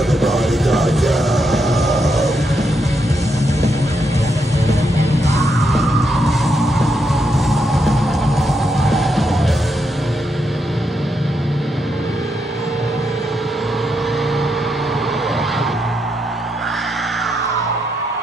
Everybody got down.